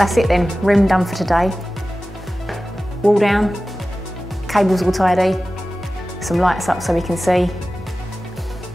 That's it then, room done for today. Wall down, cables all tidy, some lights up so we can see,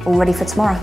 all ready for tomorrow.